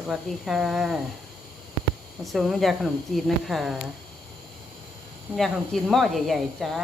สวัสดีค่ะ มาส่งน้ำยาขนมจีนนะคะน้ำยาขนมจีนหม้อใหญ่ ๆ จ้า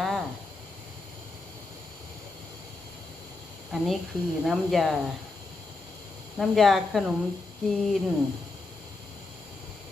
อันนี้คือน้ำยา น้ำยาขนมจีน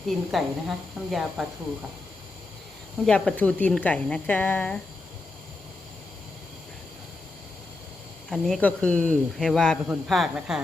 ตีนไก่นะคะ น้ำยาปลาทูค่ะ น้ำยาปลาทูตีนไก่นะคะ อันนี้ก็คือแพรวาเป็นคนภาคนะคะ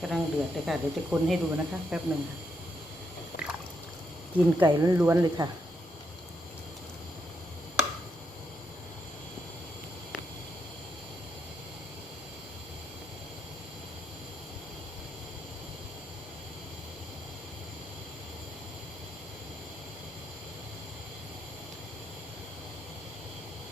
กำลังเดือดเลยค่ะ เดี๋ยวจะคนให้ดูนะคะ แป๊บหนึ่งค่ะ กินไก่ล้วนๆเลยค่ะ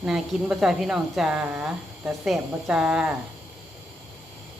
น่ากินประจาพี่น้องจ๋าแต่แสบประจา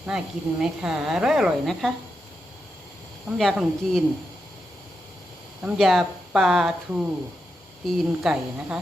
น่ากินไหมคะอร่อยอร่อยนะคะ น้ำยาขนมจีน น้ำยาปลาทูตีนไก่นะคะ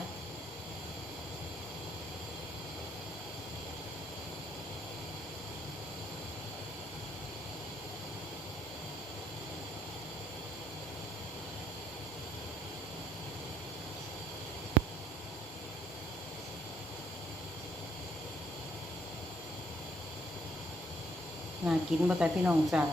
น่ากินมาแต่พี่น้องจ๋า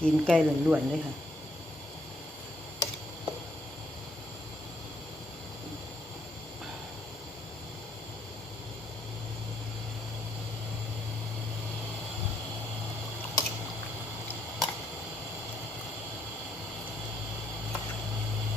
กินไก่หล้วนๆเลยค่ะ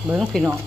เบิ้งพี่น้อง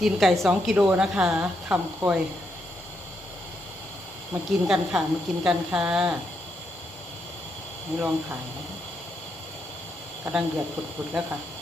กินไก่สองกิโลนะคะทำคอย มากินกันค่ะ มากินกันค่ะนี่ลองขายนะคะกำลังเดือดปุดๆแล้วค่ะ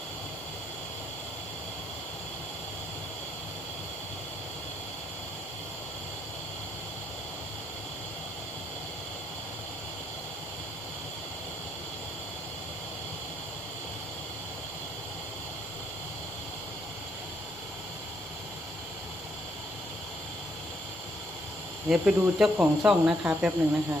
เดี๋ยวไปดูเจ้าของช่องนะคะ แป๊บหนึ่งนะคะ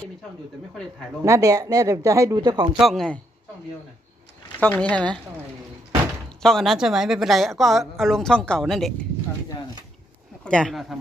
จะมีช่องอยู่แต่ไม่ค่อยได้ถ่ายลงน่าเดะเนี่ยเดี๋ยวจะให้ดูเจ้าของช่องไง ช่องเดียวนะช่องนี้ใช่ไหมช่องไอ้ ช่องอันนั้นใช่ไหมไม่เป็นไรก็เอาเอาลงช่องเก่านั่นเด็กอาวิทยาน่ะไม่ค่อยจ้ะมีเวลาท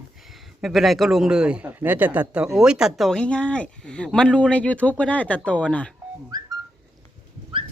ไม่เป็นไรก็ลงเลย แล้วจะตัดต่อโอ้ยตัดต่อง่ายำลูกๆมันรู้ใน YouTube ก็ได้ตัดต่อน่ะ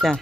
จ้ะ